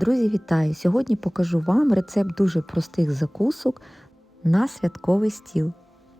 Друзі, вітаю! Сьогодні покажу вам рецепт дуже простих закусок на святковий стіл.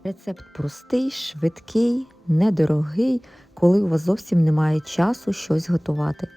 Рецепт простий, швидкий, недорогий, коли у вас зовсім немає часу щось готувати.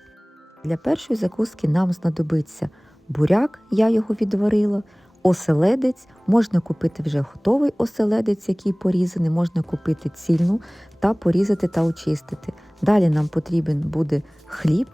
Для першої закуски нам знадобиться буряк, я його відварила, оселедець, можна купити вже готовий оселедець, який порізаний, можна купити цільну та порізати та очистити. Далі нам потрібен буде хліб.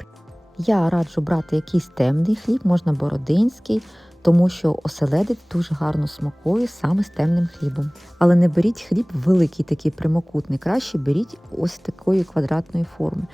Я раджу брати якийсь темний хліб, можна бородинський, тому що оселедець дуже гарно смакує саме з темним хлібом. Але не беріть хліб великий, такий прямокутний, краще беріть ось такої квадратної форми.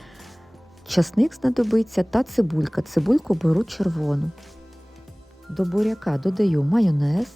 Часник знадобиться та цибулька. Цибульку беру червону. До буряка додаю майонез,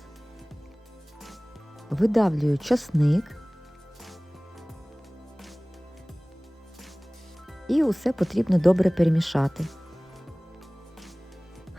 видавлюю часник. І усе потрібно добре перемішати.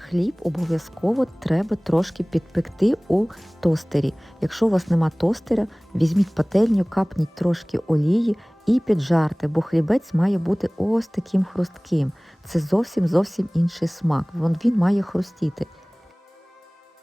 Хліб обов'язково треба трошки підпекти у тостері. Якщо у вас нема тостера, візьміть пательню, капніть трошки олії і піджарте, бо хлібець має бути ось таким хрустким. Це зовсім зовсім інший смак. Вон Він має хрустіти.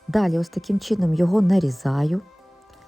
Далі, ось таким чином його нарізаю.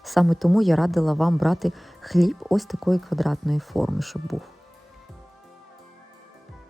Саме тому я радила вам брати хліб ось такої квадратної форми, щоб був.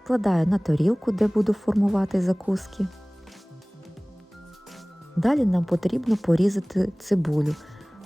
Вкладаю на тарілку, де буду формувати закуски. Далі нам потрібно порізати цибулю.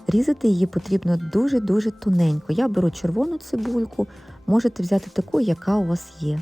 Різати її потрібно дуже-дуже тоненько. Я беру червону цибульку, можете взяти таку, яка у вас є.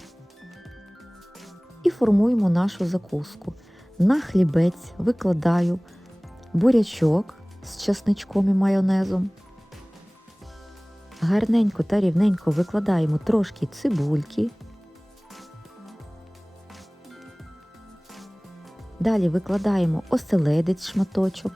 І формуємо нашу закуску. На хлібець викладаю бурячок з часничком і майонезом. Гарненько та рівненько викладаємо трошки цибульки. Далі викладаємо оселедець шматочок.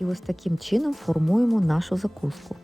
І ось таким чином формуємо нашу закуску.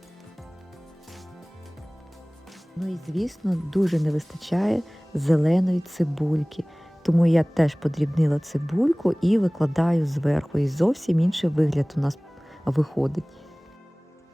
Ну і, звісно, дуже не вистачає зеленої цибульки. Тому я теж подрібнила цибульку і викладаю зверху. І зовсім інший вигляд у нас виходить.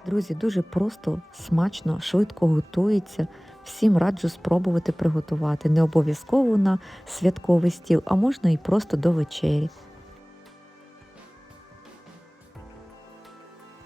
Друзі, дуже просто, смачно, швидко готується. Всім раджу спробувати приготувати. Не обов'язково на святковий стіл, а можна і просто до вечері.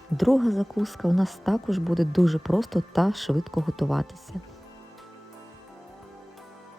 Друга закуска у нас також буде дуже просто та швидко готуватися.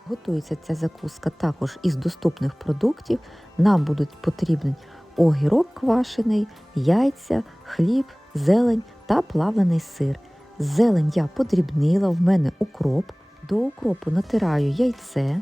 Готується ця закуска також із доступних продуктів. Нам будуть потрібні огірок квашений, яйця, хліб, зелень та плавлений сир. Зелень я подрібнила, в мене укроп. До укропу натираю яйце,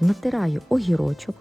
натираю огірочок.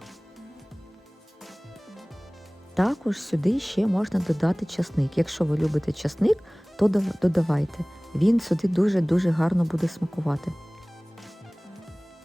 Також сюди ще можна додати часник. Якщо ви любите часник, то додавайте. Він сюди дуже-дуже гарно буде смакувати.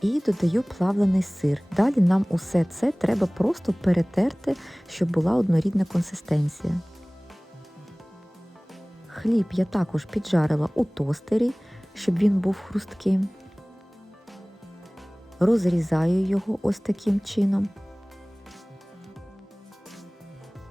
І додаю плавлений сир. Далі нам усе це треба просто перетерти, щоб була однорідна консистенція. Хліб я також піджарила у тостері, щоб він був хрустким. Розрізаю його ось таким чином.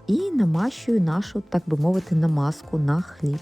І намащую нашу, так би мовити, намазку на хліб.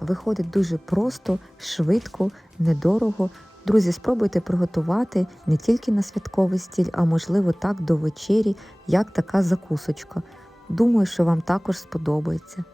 Виходить дуже просто, швидко, недорого. Друзі, спробуйте приготувати не тільки на святковий стіль, а можливо так до вечері, як така закусочка. Думаю, що вам також сподобається.